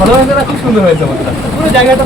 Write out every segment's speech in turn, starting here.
ভালো হয়েছে না? খুব সুন্দর হয়েছে জায়গাটা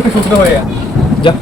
একটু হয়ে যা।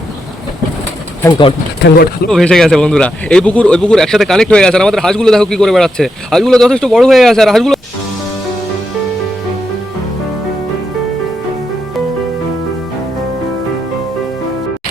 ভেসে বন্ধুরা। এই পুকুর, ওই পুকুর একসাথে কানেক্ট হয়ে গেছে। আর আমাদের হাঁসগুলো দেখো কি করে বেড়াচ্ছে। হাঁসগুলো যথেষ্ট বড় হয়ে গেছে। আর হাঁসগুলো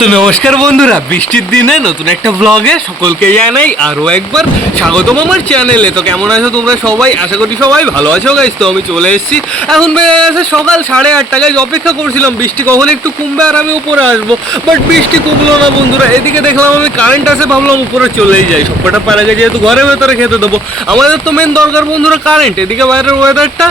তো নমস্কার বন্ধুরা, বৃষ্টির দিনে নতুন একটা ব্লগে সকলকে জানাই আরও একবার স্বাগতম আমার চ্যানেলে তো কেমন আছো তোমরা সবাই? আশা করি সবাই ভালো আছো গাইজ তো আমি চলে এসেছি। এখন বেড়ে গেছে সকাল সাড়ে আটটা। গাইজ অপেক্ষা করছিলাম বৃষ্টি কখন একটু কমবে আর আমি উপরে আসব। বাট বৃষ্টি কমলো না বন্ধুরা। এদিকে দেখলাম আমি কারেন্ট আছে, ভাবলাম উপরে চলেই যাই। সবকটা পাড়াকে যেহেতু ঘরের ভেতরে খেতে দেবো। আমাদের তো মেন দরকার বন্ধুরা কারেন্ট এদিকে বাইরের ওয়েদারটা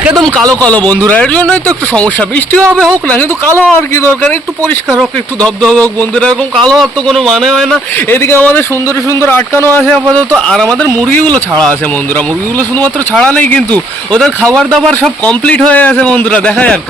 একদম কালো কালো বন্ধুরা। এর জন্যই তো একটু সমস্যা। বৃষ্টি হবে হোক না, কিন্তু কালো হওয়ার কি দরকার? একটু পরিষ্কার হোক, একটু ধবধবে হোক। বন্ধুরা, এরকম কালো হওয়ার তো কোনো মানে হয় না। এদিকে আমাদের সুন্দর সুন্দর আটকানো আছে আপাতত, আর আমাদের মুরগিগুলো ছাড়া আছে বন্ধুরা। মুরগিগুলো শুধুমাত্র ছাড়া নেই কিন্তু ওদের খাবার দাবার সব কমপ্লিট হয়ে আছে বন্ধুরা, দেখা যাক।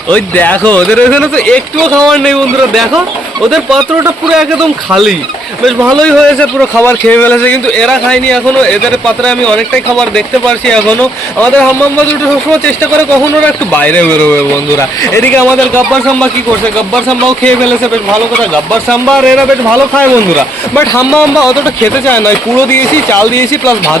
ওই দেখো, ওদের ওইখানে তো একটুও খাবার নেই বন্ধুরা, দেখো। ওদের পাত্রটা পুরো একদম খালি। বেশ ভালোই হয়েছে, পুরো খাবার খেয়ে ফেলেছে, কিন্তু এরা খায়নি এখনও। এদের পাত্রে আমি অনেকটাই খাবার দেখতে পারছি এখনও। আমাদের হাম্মাম্বা দুটো সবসময় চেষ্টা করে কখন ওরা একটু বাইরে বেরোবে, বন্ধুরা। এদিকে আমাদের গাব্বার সাম্বা কি করছে? গাব্বার সাম্বাও খেয়ে ফেলেছে, বেশ ভালো কথা। গাব্বার সাম্বা আর এরা বেশ ভালো খায়, বন্ধুরা। বাট হাম্বা হাম্বা অতটা খেতে চায় না কুড়ো দিয়েছি, চাল দিয়েছি প্লাস ভাত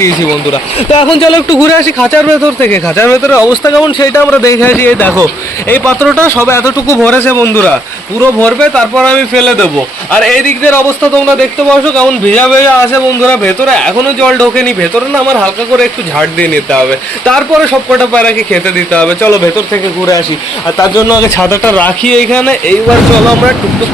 দিয়েছি, বন্ধুরা। তো এখন চলো একটু ঘুরে আসি খাঁচার ভেতর থেকে। খাঁচার ভেতরে অবস্থা কেমন সেটা আমরা দেখে আসি। এই দেখো, এই পাত্রটা সবে এতটুকু ভরেছে, বন্ধুরা। পুরো ভরবে, তারপর আমি ফেলে দেবো। আর এই দিক দিয়ে অবস্থা তোমরা দেখতে পাচ্ছ কেমন ভেজা ভেজা আছে বন্ধুরা। ভেতরে এখনও জল ঢোকেনি, ভেতরে না আমার হালকা করে একটু ঝাড় দিয়ে নিতে হবে। তারপরে সব কটা পায়রাকে খেতে দিতে হবে। চলো ভেতর থেকে ঘুরে আসি। আর তার জন্য আগে ছাতাটা রাখি এইখানে। এইবার চলো আমরা টুকটুক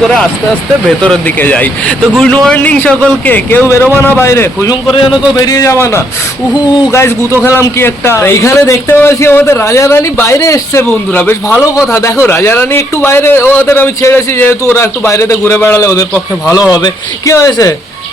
করে আস্তে আস্তে ভেতরের দিকে যাই। তো গুড মর্নিং সকলকে। কেউ বেরোবা না বাইরে। খুজুম করে যেন কেউ বেরিয়ে যাবা না। উহু গাইজ গুতো খেলাম কি একটা। এইখানে দেখতে পাচ্ছি আমাদের রাজা রানী বাইরে এসছে বন্ধুরা। বেশ ভালো কথা। দেখো, রাজা রানী একটু বাইরে, ওদের আমি ছেড়েছি যেহেতু ওরা একটু বাইরেতে ঘুরে বেড়ালে ওদের পক্ষে ভালো হবে। কি হয়েছে?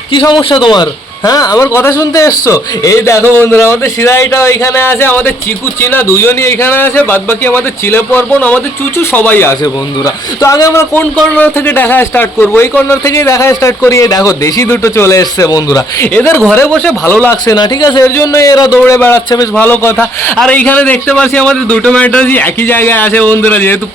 কি সমস্যা তোমার? হ্যাঁ আমার কথা শুনতে এসছো। এই দেখো বন্ধুরা, আমাদের সিরাইটা এখানে আছে, আমাদের চিকু চিনা দুজনই এখানে আছে বাদ বাকি আমাদের চিলে পর্বন আমাদের চুচু সবাই আছে বন্ধুরা। তো আগে আমরা কোন কর্নার থেকে দেখা স্টার্ট করব? এই কর্নার থেকেই দেখা স্টার্ট করি, এই দেখো দেশি দুটো চলে এসছে বন্ধুরা। এদের ঘরে বসে ভালো লাগছে না, ঠিক আছে? এর জন্য এরা দৌড়ে বেড়াচ্ছে, বেশ ভালো কথা। আর এইখানে দেখতে পাচ্ছি আমাদের দুটো ম্যাটার্জি একই জায়গায় আছে বন্ধুরা, যেহেতু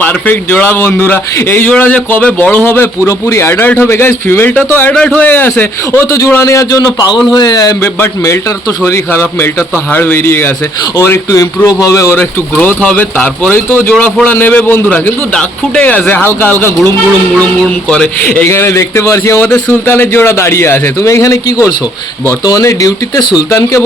পারফেক্ট জোড়া বন্ধুরা। এই জোড়া যে কবে বড় হবে, পুরোপুরি অ্যাডাল্ট হবে। গাইজ ফিমেলটা তো অ্যাডাল্ট হয়ে গেছে। ও তো জোড়া নেওয়ার জন্য পাগল হয়ে যায় বাট মেলটার তো শরীর খারাপ মেলটার তো হাড় বেরিয়ে গেছে। ওর একটু ইমপ্রুভ হবে, ওর একটু গ্রোথ হবে, তারপরেই তো জোড়া ফোড়া নেবে বন্ধুরা। কিন্তু ডাক ফুটে গেছে, হালকা হালকা গুড়ুম গুড়ুম গুড়ুম গুড়ুম করে। এখানে দেখতে পাচ্ছি আমাদের সুলতানের জোড়া দাঁড়িয়ে আছে। তুমি এখানে কি করছ? বর্তমানে ডিউটিতে সুলতানকে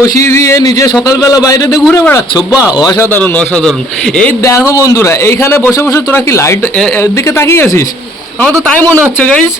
বসিয়ে দিয়ে নিজে সকালবেলা বাইরেতে ঘুরে বেড়াচ্ছ? বাহ, অসাধারণ অসাধারণ। এই দেখো বন্ধুরা, এইখানে বসে বসে তোরা কি লাইট দিকে তাকিয়ে আছিস? আমার তো তাই মনে হচ্ছে গাইজ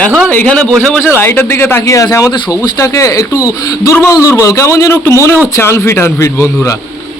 দেখো, এখানে বসে বসে লাইটের দিকে তাকিয়ে আছে, আমাদের সবুজটাকে একটু দুর্বল দুর্বল, কেমন যেন একটু মনে হচ্ছে আনফিট আনফিট বন্ধুরা।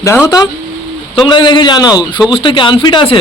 দেখো তো তোমরা দেখে জানাও, সবুজটা কি আনফিট আছে?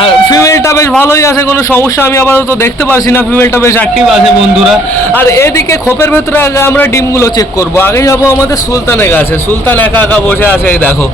আর ফিমেলটা বেশ ভালোই আছে, কোনো সমস্যা, আমি আপাতত দেখতে পাচ্ছি না ফিমেলটা বেশ অ্যাক্টিভ আছে বন্ধুরা। আর এদিকে খোপের ভেতরে আগে আমরা ডিমগুলো চেক করব, আগে যাব আমাদের সুলতানের কাছে। সুলতান একা একা বসে আছে, এই দেখো।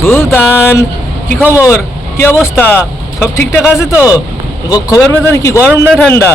সুলতান, কি খবর? কি অবস্থা? সব ঠিকঠাক আছে তো? খোপের ভেতরে কি গরম না ঠান্ডা?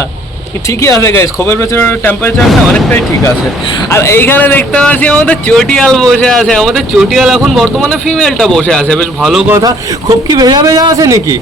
ঠিকই আছে গাইস খোপের ভেতরে টেম্পারেচারটা অনেকটাই ঠিক আছে। আর এইখানে দেখতে পাচ্ছি আমাদের চটিয়াল বসে আছে। আমাদের চটিয়াল এখন বর্তমানে ফিমেলটা বসে আছে। বেশ ভালো কথা। খুব কি ভেজা ভেজা আছে নাকি?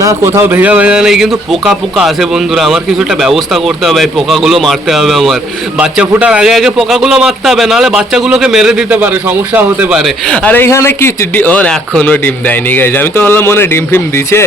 না কোথাও ভেজা ভেজা নেই কিন্তু পোকা পোকা আছে বন্ধুরা। আমার কিছু একটা ব্যবস্থা করতে হবে এই পোকাগুলো মারতে হবে আমার। বাচ্চা ফোটার আগে আগে পোকাগুলো মারতে হবে নাহলে বাচ্চাগুলোকে মেরে দিতে পারে সমস্যা হতে পারে। আর এইখানে কি ও না, এখনও ডিম দেয়নি গাইজ আমি তো বললাম মনে ডিম ফিম দিছে।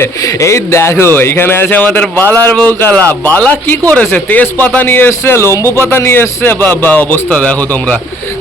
এই দেখো এখানে আছে আমাদের বালার বউ কালা। বালা কি করেছে? তেজপাতা নিয়ে এসছে লম্বু পাতা নিয়ে এসছে। বা অবস্থা দেখো তোমরা।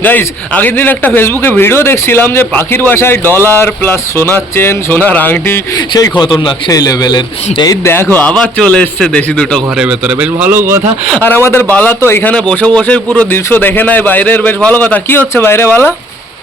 গাইজ আগের দিন একটা ফেসবুকে ভিডিও দেখছিলাম যে পাখির বাসায় ডলার প্লাস সোনার চেন সোনার আংটি সেই খতরনাক সেই লেভেলের। এই দেখো, আবার চলে এসছে দেশি দুটো ঘরের ভেতরে। বেশ ভালো কথা। আর আমাদের বালা তো এখানে বসে বসে পুরো দৃশ্য দেখে নেয় বাইরের। বেশ ভালো কথা। কি হচ্ছে বাইরে বালা?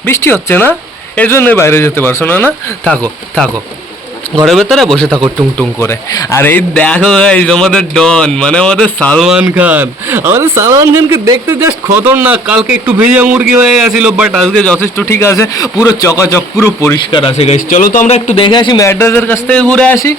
বৃষ্টি হচ্ছে না? এর জন্যই বাইরে যেতে পারছ না না? থাকো থাকো। ঘরের ভেতরে বসে থাকো টুং টুং করে। আর এই দেখো গাইজ আমাদের ডন মানে আমাদের সালমান খান। আমাদের সালমান খানকে দেখতে জাস্ট খতরনাক। কালকে একটু ভেজা মুরগি হয়ে গেছিল বাট আজকে যথেষ্ট ঠিক আছে। পুরো চকাচক, পুরো পরিষ্কার আছে গাইজ চলো তো আমরা একটু দেখে আসি ম্যাড্রাসের কাছ থেকে ঘুরে আসি।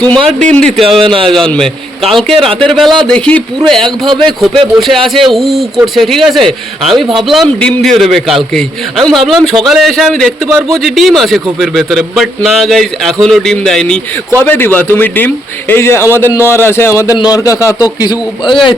তোমার ডিম দিতে হবে না জন্মে। কালকে রাতের বেলা দেখি পুরো একভাবে খোপে বসে আছে, উ করছে, ঠিক আছে? আমি ভাবলাম ডিম দিয়ে দেবে কালকেই। আমি ভাবলাম সকালে এসে আমি দেখতে পারব যে ডিম আছে খোপের ভেতরে বাট না গাইজ এখনও ডিম দেয়নি। কবে দিবা তুমি ডিম? এই যে আমাদের নর আছে, আমাদের নর কাকা তো কিছু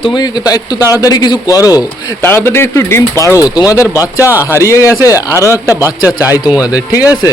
তুমি একটু তাড়াতাড়ি কিছু করো। তাড়াতাড়ি একটু ডিম পারো তোমাদের বাচ্চা হারিয়ে গেছে, আরও একটা বাচ্চা চাই তোমাদের, ঠিক আছে?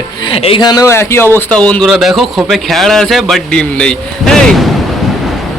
এইখানেও একই অবস্থা বন্ধুরা, দেখো খোপে খ্যাড় আছে বাট ডিম নেই। এই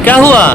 কে হুয়া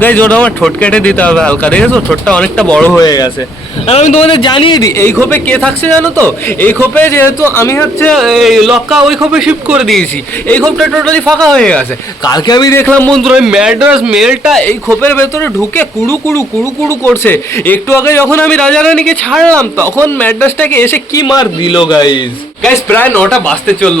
গাইজ ওটা আমার ঠোঁট কেটে দিতে হবে হালকা দেখেছ ঠোঁটটা অনেকটা বড় হয়ে গেছে। আর আমি তোমাদের জানিয়ে দিই, এই খোপে কে থাকছে জানো তো? এই খোপে যেহেতু আমি হচ্ছে, এই লক্কা ওই খোপে শিফট করে দিয়েছি। এই খোপটা টোটালি ফাঁকা হয়ে গেছে। কালকে আমি দেখলাম বন্ধুরা, ওই ম্যাড্রাস মেলটা এই খোপের ভেতরে ঢুকে কুড়ু কুড়ু কুড়ু কুড়ু করছে। একটু আগে যখন আমি রাজা রানীকে ছাড়লাম, তখন ম্যাড্রাসটাকে এসে কি মার দিল গাইজ গাইজ প্রায় নটা বাজতে চলল।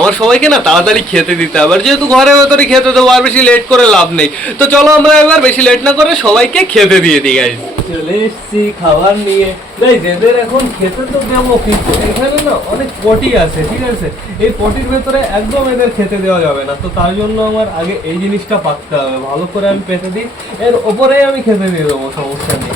আমার সবাইকে না তাড়াতাড়ি খেতে দিতে হবে। যেহেতু ঘরের ভেতরে খেতে দেবো, আর বেশি লেট করে লাভ নেই। তো চলো আমরা এবার বেশি লেট না করে সবাইকে খেতে দিয়ে দিই গাইজ চলে এসছি খাবার নিয়ে। গাইজ এদের এখন খেতে তো দেবো, কিন্তু এখানে না অনেক পটি আছে, ঠিক আছে? এই পটির ভেতরে একদম এদের খেতে দেওয়া যাবে না। তো তার জন্য আমার আগে এই জিনিসটা পাকতে হবে। ভালো করে আমি পেতে দিই। এর ওপরেই আমি খেতে দিয়ে দেবো, সমস্যা নেই।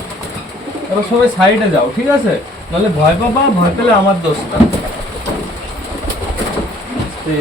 এবার সবাই সাইডে যাও, ঠিক আছে? নাহলে ভয় পাবা, ভয় পেলে আমার দোষ না। আস্তে।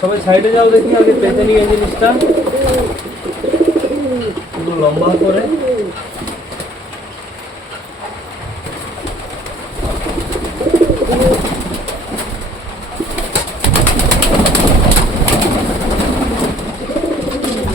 সবাই সাইডে যাও দেখি আগে পেতে নিয়ে জিনিসটা একটু লম্বা করে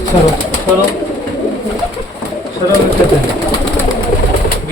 সরো সরো সরো আমি পেতে নিই।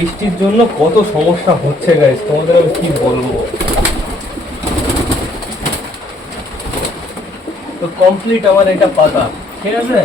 বৃষ্টির জন্য কত সমস্যা হচ্ছে গাইস তোমাদের আমি কি বলব? তো কমপ্লিট আমার এটা পাতা, ঠিক আছে?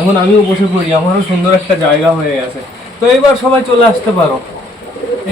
এখন আমিও বসে পড়ি, আমারও সুন্দর একটা জায়গা হয়ে গেছে। তো এইবার সবাই চলে আসতে পারো।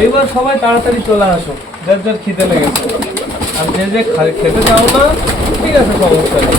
এইবার সবাই তাড়াতাড়ি চলে আসো, যার যার খিদে লেগেছে। আর যে যে খেতে চাও না, ঠিক আছে, সমস্যা নেই।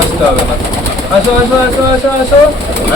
আসতে হবে না। আসো আসো আসো আসো আসো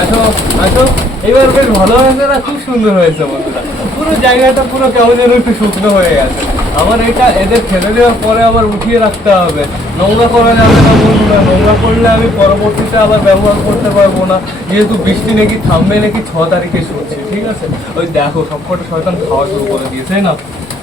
আসো আসো। এবার বেশ ভালো হয়েছে না? খুব সুন্দর হয়েছে বন্ধুরা। পুরো জায়গাটা পুরো কেমন যেন একটু শুকনো হয়ে গেছে। আমার এটা এদের ফেলে দেওয়ার পরে আবার উঠিয়ে রাখতে হবে। নোংরা করা যাবে না বন্ধুরা, নোংরা করলে আমি পরবর্তীতে আবার ব্যবহার করতে পারব না। যেহেতু বৃষ্টি নাকি থামবে নাকি ছ তারিখে শুনছি, ঠিক আছে? ওই দেখো, সবকটা শয়তান খাওয়া শুরু করে দিয়েছে না?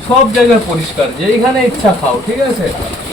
সব জায়গায় পরিষ্কার, যেইখানে ইচ্ছা খাও, ঠিক আছে?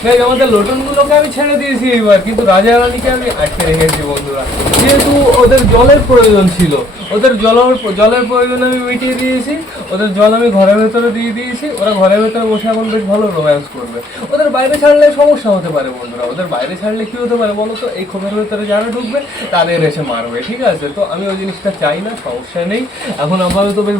গাইজ আমাদের লোটনগুলোকে আমি ছেড়ে দিয়েছি এইবার, কিন্তু রাজা রানীকে আমি আটকে রেখেছি বন্ধুরা। যেহেতু ওদের জলের প্রয়োজন ছিল, ওদের জল জলের প্রয়োজন আমি মিটিয়ে দিয়েছি, ওদের জল আমি ঘরের ভেতরে দিয়ে দিয়েছি, ওরা ঘরের ভেতরে বসে এখন বেশ ভালো রোম্যান্স করবে। ওদের বাইরে ছাড়লে সমস্যা হতে পারে বন্ধুরা, ওদের বাইরে ছাড়লে কী হতে পারে বলো তো? এই খোপের ভেতরে যারা ঢুকবে, তাদের এসে মারবে, ঠিক আছে? তো আমি ওই জিনিসটা চাই না, সমস্যা নেই। এখন আপাতত বেশ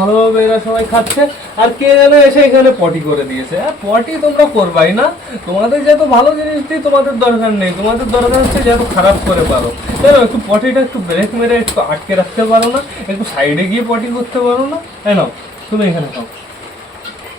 ভালোভাবে এরা সবাই খাচ্ছে। আর কে যেন এসে এখানে পটি করে দিয়েছে। আর পটি তোমরা করবাই না। তোমাদের যত ভালো জিনিস দিই, তোমাদের দরকার নেই। তোমাদের দরকার হচ্ছে যত খারাপ করে পারো। জানো একটু পটিটা একটু ব্রেক মেরে একটু আটকে রাখতে পারো না, একটু সাইডে গিয়ে পটি করতে পারো না। তাই না তুমি এখানে খাও।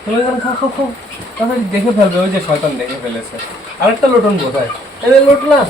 তুমি এখানে খাও খাও খাও। তাহলে দেখে ফেলবে, ওই যে শয়তান দেখে ফেলেছে। আরেকটা লোটন কোথায়? এদের লোট না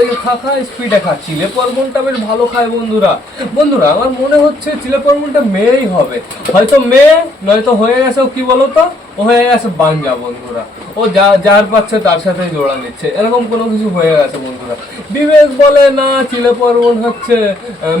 ওই খা স্পিডে খা, চিলে পর্বনটা বেশ ভালো খায় বন্ধুরা। বন্ধুরা, আমার মনে হচ্ছে চিলে পর্বনটা মেয়েই হবে। হয়তো মেয়ে, নয়তো হয়ে গেছে ও কি বলতো? ও হয়ে গেছে বাঞ্জা বন্ধুরা। ও যা, যার পাচ্ছে তার সাথে জোড়া নিচ্ছে। এরকম কোনো কিছু হয়ে গেছে বন্ধুরা। বিবেক বলে, না, চিলে পর্বন হচ্ছে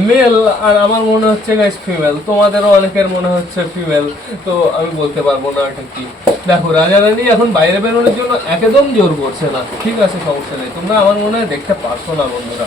মেল আর আমার মনে হচ্ছে গাইস ফিমেল তোমাদেরও অনেকের মনে হচ্ছে ফিমেল তো আমি বলতে পারব না এটা কি। দেখো রাজা রানী এখন বাইরে বেরোনোর জন্য একদম জোর করছে না। ঠিক আছে, সমস্যা নেই। তোমরা আমার মনে হয় দেখতে পারছ না বন্ধুরা।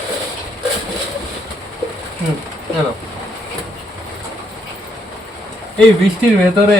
এই বৃষ্টির ভেতরে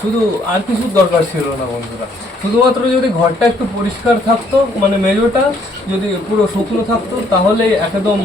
শুধু আর কিছু দরকার ছিল না বন্ধুরা। শুধুমাত্র যদি ঘরটা একটু পরিষ্কার থাকতো মানে মেজোটা যদি পুরো শুকনো থাকতো, তাহলে একদম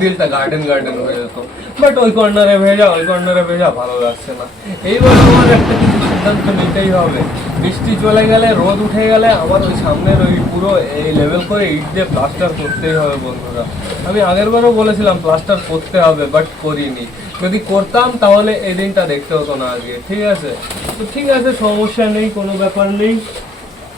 দিলটা গার্ডেন গার্ডেন হয়ে যেত। বাট ওই কর্নারে ভেজা, ওই কর্নারে ভেজা, ভালো লাগছে না। এইবার আমার একটা কিছু সিদ্ধান্ত নিতেই হবে। বৃষ্টি চলে গেলে, রোদ উঠে গেলে আমার ওই সামনের ওই পুরো এই লেভেল করে ইট দিয়ে প্লাস্টার করতেই হবে বন্ধুরা। আমি আগের বারও বলেছিলাম প্লাস্টার করতে হবে বাট করিনি। যদি করতাম তাহলে এই দিনটা দেখতে হতো না আজকে, ঠিক আছে? তো ঠিক আছে, সমস্যা নেই, কোনো ব্যাপার নেই।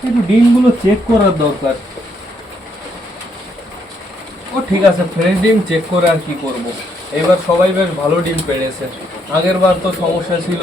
কিন্তু ডিমগুলো চেক করার দরকার। ও ঠিক আছে ফ্রেশ ডিম চেক করে আর কি করব। এবার সবাই বেশ ভালো ডিম পেড়েছে। আগের বার তো সমস্যা ছিল।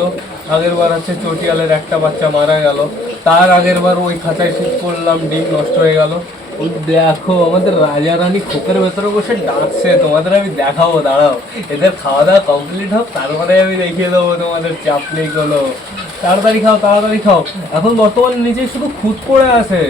আগের বার হচ্ছে চটিয়ালের একটা বাচ্চা মারা গেল। তার আগের বার ওই খাঁচায় ঠিক করলাম, ডিম নষ্ট হয়ে গেল। ওই দেখো, আমাদের রাজা রানী খোপের ভেতরে বসে ডাকছে। তোমাদের আমি দেখাবো, দাঁড়াও। এদের খাওয়া দাওয়া কমপ্লিট হোক, তারপরে আমি দেখিয়ে দেবো তোমাদের চাপ নেই কোনো তাড়াতাড়ি খাও তাড়াতাড়ি খাও। এখন বর্তমানে নিচে শুধু খুদ পড়ে আছে।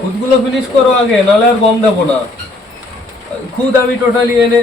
খুদগুলো ফিনিশ করো আগে, নাহলে আর গম দেবো না। খুদ আমি টোটালি এনে,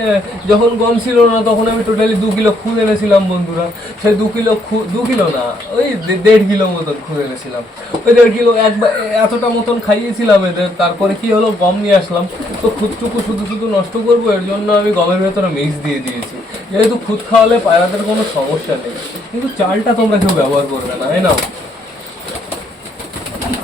যখন গম ছিল না, তখন আমি টোটালি দু কিলো খুদ এনেছিলাম বন্ধুরা। সেই দু কিলো দু কিলো না, ওই দেড় কিলো মতন খুদ এনেছিলাম। ওই দেড় কিলো একবার এতটা মতন খাইয়েছিলাম এদের, তারপরে কি হলো, গম নিয়ে আসলাম। তো খুদটুকু শুধু শুধু নষ্ট করব, এর জন্য আমি গমের ভেতরে মিক্স দিয়ে দিয়েছি। যেহেতু খুদ খাওয়ালে পায়রাদের কোনো সমস্যা নেই। কিন্তু চালটা তোমরা কেউ ব্যবহার করবে না, তাই না?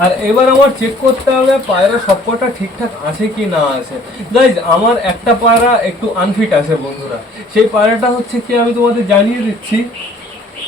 আর এবার আমার চেক করতে হবে পায়রা সবকটা ঠিকঠাক আছে কি না আছে। গাইজ আমার একটা পায়রা একটু আনফিট আছে বন্ধুরা। সেই পায়রাটা হচ্ছে কি আমি তোমাদের জানিয়ে দিচ্ছি।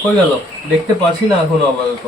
হয়ে গেল। দেখতে পাচ্ছি না এখনও আপাতত।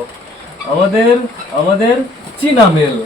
আমাদের আমাদের চীনা মেল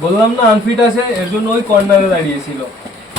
বললাম না আনফিট আছে, এর জন্য ওই কর্নারে দাঁড়িয়েছিল।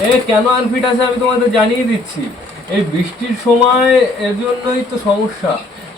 এ, কেন আনফিট আছে আমি তোমাদের জানিয়ে দিচ্ছি। এই বৃষ্টির সময় এর জন্যই তো সমস্যা।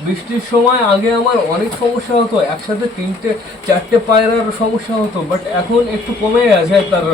বৃষ্টির সময় আগে আমার অনেক সমস্যা হতো, একসাথে তিনটে, চারটে পায়রার সমস্যা হতো বাট এখন একটু কমে গেছে তার।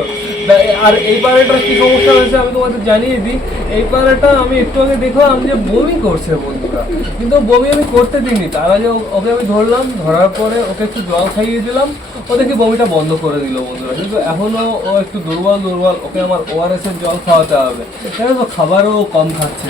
আর এই পায়রাটার কি সমস্যা হয়েছে আমি তোমাদের জানিয়ে দিই। এই পায়রাটা আমি একটু আগে দেখলাম যে বমি করছে বন্ধুরা, কিন্তু বমি আমি করতে দিইনি। তার আগে ওকে আমি ধরলাম, ধরার পরে ওকে একটু জল খাইয়ে দিলাম, ও দেখি বমিটা বন্ধ করে দিল বন্ধুরা। কিন্তু এখনও ও একটু দুর্বল দুর্বল, ওকে আমার ওআরএস এর জল খাওয়াতে হবে। জানো তো খাবারও কম খাচ্ছে।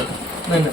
না না?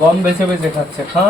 গম বেছে বেছে খাচ্ছে। খা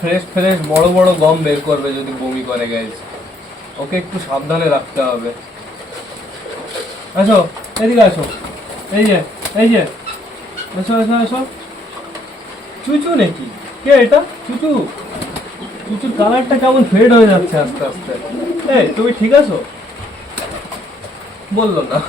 ফ্রেশ ফ্রেশ বড় বড় গম বের করবে যদি বমি করে গেছে ওকে একটু সাবধানে রাখতে হবে। আসো, এদিকে আসো। এই যে এই যে। আসো আসো আসো চুচু নাকি? কে এটা? চুচু? চুচুর কালারটা কেমন ফেড হয়ে যাচ্ছে আস্তে আস্তে। এই, তুমি ঠিক আছো? বলল না।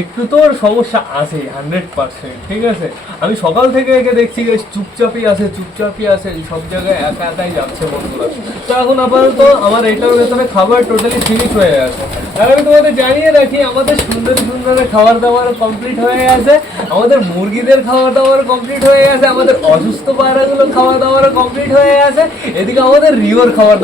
একটু তো ওর সমস্যা আছে হান্ড্রেড পার্সেন্ট ঠিক আছে? আমি সকাল থেকে একে দেখছি চুপচাপই আছে চুপচাপই আছে সব জায়গায় একা একাই যাচ্ছে বন্ধুরা। তো এখন আপাতত আমার এটার ভেতরে খাবার টোটালি ফিনিশ হয়ে গেছে। আর আমি তোমাদের জানিয়ে রাখি, আমাদের সুন্দর সুন্দর খাবার দাবার কমপ্লিট হয়ে গেছে, আমাদের মুরগিদের খাওয়া দাওয়ার কমপ্লিট হয়ে গেছে, আমাদের অসুস্থ পায়রাগুলো খাওয়া দাওয়ার কমপ্লিট হয়ে গেছে, এদিকে আমাদের রিওর খাবার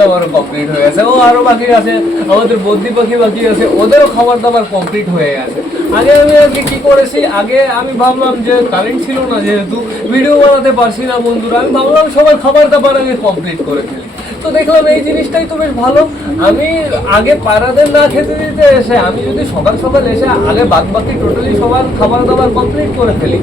দাবার কমপ্লিট হয়ে গেছে। ও আরও বাকি আছে, আমাদের বদ্রি পাখি বাকি আছে, ওদেরও খাবার দাবার কমপ্লিট হয়ে গেছে। আগে আমি আজকে কি করেছি? আগে আমি ভাবলাম যে কারেন্ট ছিল না যেহেতু ভিডিও বানাতে পারছি না বন্ধুরা, আমি ভাবলাম সবার খাবার দাবার আগে কমপ্লিট করে ফেলি। তো দেখলাম এই জিনিসটাই তো বেশ ভালো। আমি আগে পাড়াদের না খেতে দিতে এসে, আমি যদি সকাল সকাল এসে আগে বাদ বাকি টোটালি সবার খাবার দাবার কমপ্লিট করে ফেলি,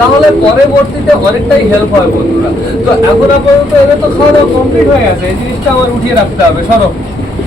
তাহলে পরবর্তীতে অনেকটাই হেল্প হয় বন্ধুরা। তো এখন আপাতত এদের তো খাওয়া দাওয়া কমপ্লিট হয়ে গেছে, এই জিনিসটা আমার উঠিয়ে রাখতে হবে। সরো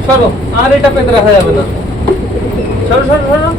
সরো, আর এটা পেতে রাখা যাবে না। ছাড়ো সরো ছাড়ো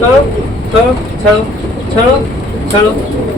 ছাড়ো ছাড়ো ছাড়ো ছাড়ো ছাড়ো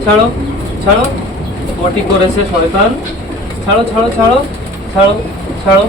ছাড়ো ছাড়ো। পটি করেছে শয়তান। ছাড়ো ছাড়ো ছাড়ো ছাড়ো ছাড়ো।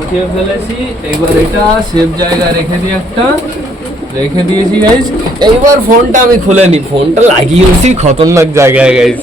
উঠিয়ে ফেলেছি। এবার এটা সেফ জায়গায় রেখে দিই একটা। রেখে দিয়েছি গাইজ এইবার ফোনটা আমি খুলে নি। ফোনটা লাগিয়েছি, খতরনাক জায়গায় গাইজ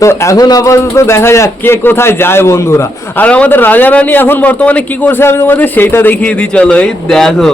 তো এখন আপাতত দেখা যাক কে কোথায় যায়, বন্ধুরা। আর আমাদের রাজা রানী এখন বর্তমানে কি করছে আমি তোমাদের সেইটা দেখিয়ে দিই। চলো, এই দেখো।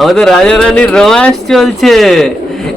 আমাদের রাজা রানীর রোম্যান্স চলছে।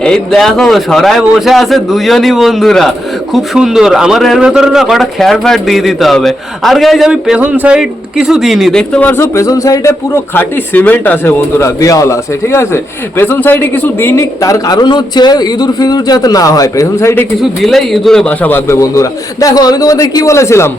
এই দেখো, সরায় বসে আছে দুজনই বন্ধুরা। খুব সুন্দর। আমার এর ভেতরে না কটা খ্যার ফ্যাট দিয়ে দিতে হবে। আর গাইজ আমি পেছন সাইড কিছু দিইনি। দেখতে পারছ, পেছন সাইডে পুরো খাঁটি সিমেন্ট আছে বন্ধুরা দেওয়াল আছে, ঠিক আছে? পেছন সাইডে কিছু দিইনি, তার কারণ হচ্ছে ইঁদুর ফিদুর যাতে না হয়। পেছন সাইডে কিছু দিলেই ইঁদুরে বাসা বাঁধবে বন্ধুরা। দেখো, আমি তোমাদের কি বলেছিলাম?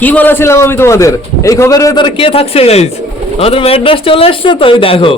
কি বলেছিলাম আমি তোমাদের? এই খবরের ভেতরে কে থাকছে গাইজ আমাদের ম্যাড্রাস চলে এসছে তো, এই দেখো।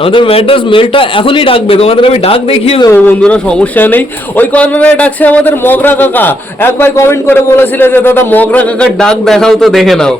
আমাদের ম্যাড্রাস মেলটা এখনই ডাকবে, তোমাদের আমি ডাক দেখিয়ে দেবো, বন্ধুরা, সমস্যা নেই। ওই কর্নারে ডাকছে আমাদের মগরা কাকা। এক ভাই কমেন্ট করে বলেছিল যে, দাদা, মগরা কাকার ডাক দেখাও তো, দেখে নাও।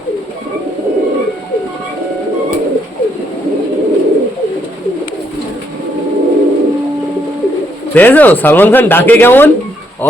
দেখেছ? সালমান খান ডাকে কেমন?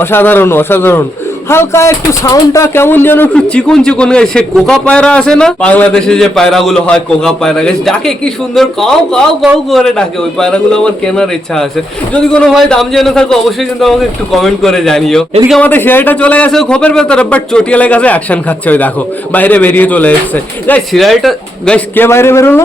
অসাধারণ অসাধারণ। হালকা একটু সাউন্ডটা কেমন যেন একটু চিকন চিকন গাছ সে কোকা পায়রা আসে না? বাংলাদেশে যে পায়রাগুলো হয়, কোকা পায়রা গাছ, ডাকে কি সুন্দর, কাউ কাউ কাউ করে ডাকে। ওই পায়রাগুলো আমার কেনার ইচ্ছা আছে। যদি কোনো ভাই দাম জেনে থাকো, অবশ্যই কিন্তু আমাকে একটু কমেন্ট করে জানিও। এদিকে আমাদের সিরাইটা চলে গেছে খোপের ভেতরে বাট চটিয়ালের কাছে অ্যাকশন খাচ্ছে ওই দেখো, বাইরে বেরিয়ে চলে এসছে। গাছ সিরাইটা গাছ কে বাইরে বেরোলো?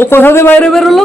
ও কোথা দিয়ে বাইরে বেরোলো?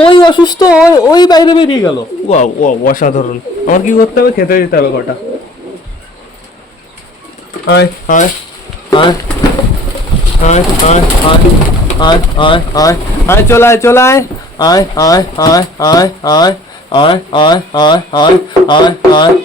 ওই অসুস্থ ওই ওই বাইরে বেরিয়ে গেল ওয়াও ও অসাধারণ আমার কি করতে হবে খেতে দিতে হবে কটা আয় আয় আয় আয় আয় আয় আয় আয় আয় আয়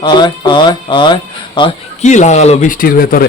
আয় আয় আয় কি লাগালো বৃষ্টির ভেতরে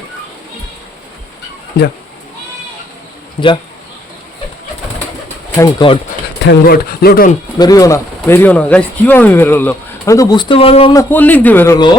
যা যা thank God thank God Lotan বেরিও না বেরিও না। গাইস কীভাবে বেরোলো? আমি তো বুঝতে পারলাম না কোন দিক দিয়ে বেরোলো।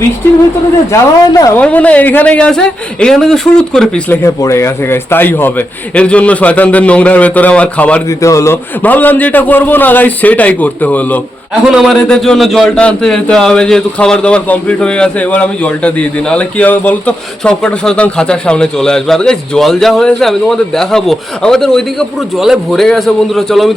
বৃষ্টির ভিতরে যে যাওয়া হয় না, আমার মনে হয় এখানে গেছে, এখানে তো শুরু করে পিছলে খেয়ে পড়ে গেছে গাইস তাই হবে। এর জন্য শয়তানদের নোংরার ভেতরে আমার খাবার দিতে হলো। ভাবলাম যেটা করব না গাইস সেটাই করতে হলো। এখন আমার এদের জন্য জলটা আনতে যেতে হবে, যেহেতু খাবার দাবার কমপ্লিট হয়ে গেছে, এবার আমি জলটা দিয়ে দিই। নাহলে কি হবে বলতো? সবকটা সচেতন খাঁচার সামনে চলে আসবে। আর গাইস জল যা হয়েছে আমি তোমাদের দেখাবো। আমাদের ওইদিকে পুরো জলে ভরে গেছে বন্ধুরা, চলো আমি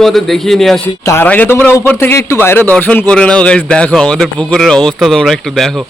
তোমাদের দেখিয়ে নিয়ে আসি। তার আগে তোমরা উপর থেকে একটু বাইরে দর্শন করে নাও গাইস দেখো আমাদের পুকুরের অবস্থা তোমরা একটু দেখো।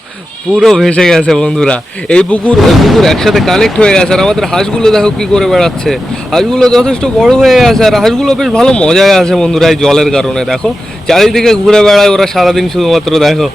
পুরো ভেসে গেছে বন্ধুরা। এই পুকুর ওই পুকুর একসাথে কানেক্ট হয়ে গেছে, আর আমাদের হাঁসগুলো দেখো কি করে বেড়াচ্ছে। হাঁসগুলো যথেষ্ট বড় হয়ে গেছে, আর হাঁসগুলো বেশ ভালো মজায় আছে বন্ধুরা এই জলের কারণে, দেখো। চারিদিকে ঘুরে বেড়ায়, ওরা সারাদিন শুধুমাত্র, দেখো।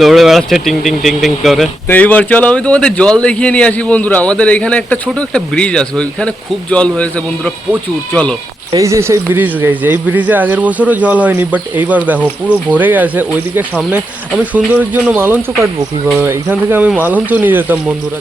দৌড়ে বেড়াচ্ছে, টিং টিং টিং টিং করে। তো এইবার চলো, আমি তোমাদের জল দেখিয়ে নিয়ে আসি বন্ধুরা। আমাদের এখানে একটা ছোট একটা ব্রিজ আছে, ওইখানে খুব জল হয়েছে বন্ধুরা, প্রচুর, চলো। এই যে সেই ব্রিজ গেছে এই ব্রিজে আগের বছরও জল হয়নি বাট এইবার দেখো পুরো ভরে গেছে। ওইদিকে সামনে আমি সুন্দরের জন্য মালঞ্চ কাটবো কীভাবে? এখান থেকে আমি মালঞ্চ নিয়ে যেতাম বন্ধুরা।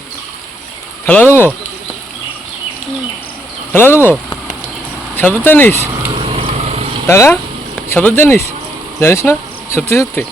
খেলা দেবো? খেলা দেবো? সাঁতার জানিস? দাদা সাঁতার জানিস? জানিস না? সত্যি সত্যি?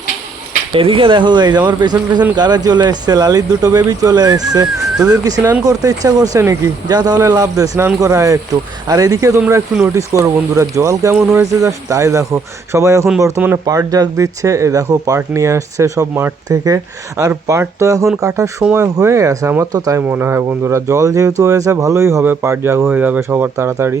এদিকে দেখো গাইজ আমার পেছন পেছন কারা চলে এসছে? লালির দুটো বেবি চলে এসছে। তোদের কি স্নান করতে ইচ্ছা করছে নাকি? যা তাহলে লাভ দে, স্নান করা হয় একটু। আর এদিকে তোমরা একটু নোটিস করো বন্ধুরা, জল কেমন হয়েছে জাস্ট তাই দেখো। সবাই এখন বর্তমানে পাট জাগ দিচ্ছে, এ দেখো পাট নিয়ে আসছে সব মাঠ থেকে। আর পাট তো এখন কাটার সময় হয়ে গেছে, আমার তো তাই মনে হয় বন্ধুরা। জল যেহেতু হয়েছে, ভালোই হবে, পাট জাগ হয়ে যাবে সবার তাড়াতাড়ি।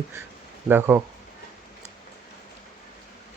দেখো।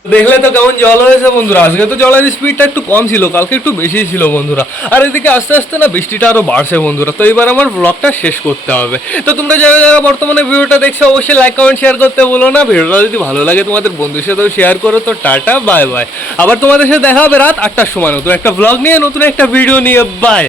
দেখলে তো কেমন জল হয়েছে বন্ধুরা? আজকে তো জলের স্পিডটা একটু কম ছিল, কালকে একটু বেশি ছিল বন্ধুরা। আর এদিকে আস্তে আস্তে না বৃষ্টিটা আরও বাড়ছে বন্ধুরা। তো এবার আমার ব্লগটা শেষ করতে হবে। তো তোমরা যারা যারা বর্তমানে ভিডিওটা দেখছ, অবশ্যই লাইক কমেন্ট শেয়ার করতে বলো না। ভিডিওটা যদি ভালো লাগে তোমাদের বন্ধুর সাথেও শেয়ার করো। তো টাটা বাই বাই আবার তোমাদের সাথে দেখা হবে রাত আটটার সময় নতুন একটা ব্লগ নিয়ে, নতুন একটা ভিডিও নিয়ে। বাই